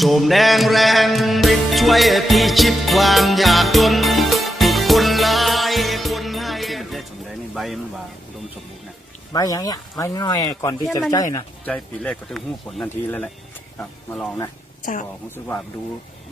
โสมแดงแรงฤทธิ์ช่วยพิชิตความยากจนทุกคนหลายคนให้ที่ประเทศสมได้นี่ใบมันว่าอุดมสมบูรณ์นะใบอย่างเงี้ยใบน้อยก่อนที่จะใจนะใจปีแรกก็ถึงหูผลทันทีเลยแหละครับ มาลองนะเจ้าบอกรู้สึกว่าดู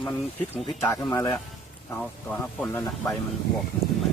มันพิษหูพิษตาขึ้นมาเลยอะเอาตัวห้าพ่นแล้วนะใบมันบวกขึ้นมา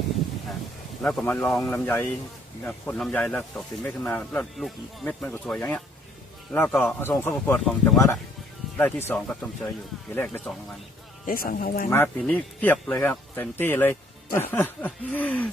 อะแล้วก็มาลองลำไยพ่นลำไยแล้วตกสินเม็ดขึ้นมาแล้วลูกเม็ดมันก็สวยอย่างเงี้ยแล้วก็เอาส่งเข้าประกวดของจังหวัดอะ ได้ที่สองกับชมเชยอยู่ปีแรกได้สองรางวัลได้สองรางวัลมาปีนี้เพียบเลยครับเต็มที่เลย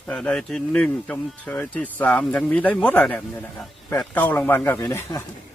เออได้ที่หนึ่งชมเชยที่สามยังมีได้หมดอะเนี่ยเนี่ยนะครับแปดเก้ารางวัลกับปีนี้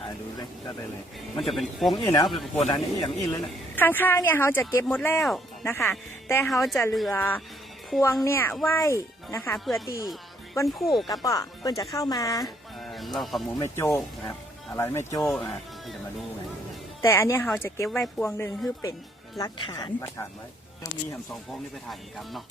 อ่าดูเลยก็ได้เลย มันจะเป็นพวงอี้นะเป็นประกวดอันนี้อย่างอี้เลยนะข้างๆเนี่ยเขาจะเก็บหมดแล้วนะคะ แต่เขาจะเหลือพวงเนี่ยไว้นะคะ เพื่อตีวันผูกกระเปาะเพิ่นจะเข้ามาเอ่อเหล่ากับหมูไม่โจ้นะครับอะไรไม่โจ้อะมันจะมาดูไง แต่อันเนี้ยเขาจะเก็บไว้พวงหนึ่งคือเป็นหลักฐานรักฐานไว้ก็มีแหมสองพวงนี่ไปถ่ายกันเนาะ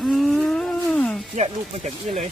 อืมเนี่ยลูกมันจากอี้เลย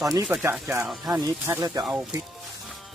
ตอนนี้ก็จะจะเอาท่านี้แฮกแล้วจะเอาพริก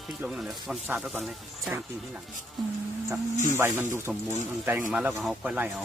พริกลงหน่อยเลยวันซาดไว้ก่อนเลยแทงปีที่หลังอืมครับทิ้งใบมันดูสมบูรณ์มันแตงออกมาแล้วก็เขาค่อยไล่เอา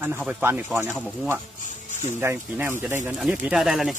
อันเขาไปฟันอีกก่อนเนี่ยเขาบอกว่ากินได้ปีหน้ามันจะได้เงิน อันนี้ปีหน้าได้แล้วนี่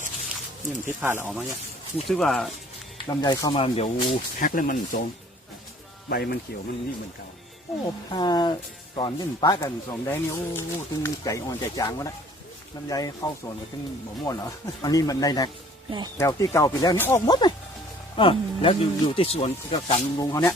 นี่มันพิษพลาดแล้วออกมาเนี่ยรู้สึกว่าลำไยเข้ามาเดี๋ยวแฮกแล้วมันโจมใบมันเขียวมันนี่เหมือนเก่า โอ้ถ้าตอนยิ่งป้ากันสมแดงนี่โอ้ตึงใจอ่อนใจจางวะนะลำไยเข้าสวนมาตึงหมม่วนเหรออันนี้มันได้แนกแน่แถวที่เก่าปีแล้วนี่ออกหมดเลยเออแล้วอยู่อยู่ที่สวนก็กันลุงเขาเนี่ย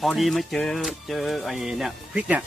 พอดีมาเจอเจอไอ้เนี่ยพริกเนี่ย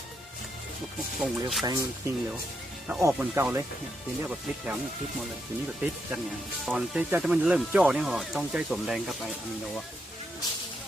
ส่งเร็วแปลงจริงเร็วแล้วออกเหมือนเก่าเลยเนี่ยทีนี้แบบพริกแถวนี้พริกหมดเลยทีนี้ก็ติดจังเนี่ยตอนที่จะมันเริ่มจ่อเนี่ยเหรอต้องใจสมแดงเข้าไปอะมิโนอะ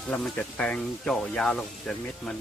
แล้วมันจะแตงจ่อยาวลงจะเม็ดมัน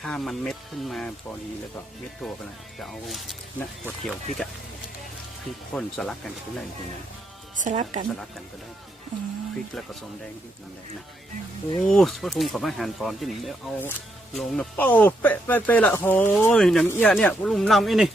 ถ้ามันเม็ดขึ้นมาพอดีแล้วก็เม็ดตัวไปเลยจะเอาเนี่ยกดเขียวพริกอะพริกพ่นสลักกันก็ได้จริงๆนะสลับกันสลักกันก็ได้อืมพริกแล้วก็ส้มแดงพริกน้ำแดงนะโอ้พระทุงกับอาหารตอนที่หนึ่งได้เอาลงนะเป้าเป๊ะเป๊ะเป๊ะละโอ้ยอย่างเอี้ยเนี่ยลุ่มลำอีนี่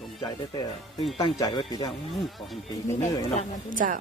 สนใจได้แต่ตึงตั้งใจไว้ปีแล้วอื้อขอให้ปีนี้เนื่อยเนาะเจ้า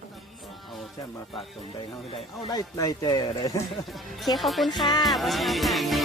เอาแค่มาฝากส่งได้เขาให้ได้เอาได้ได้แต่ได้โอเคขอบคุณค่ะผู้ชายค่ะ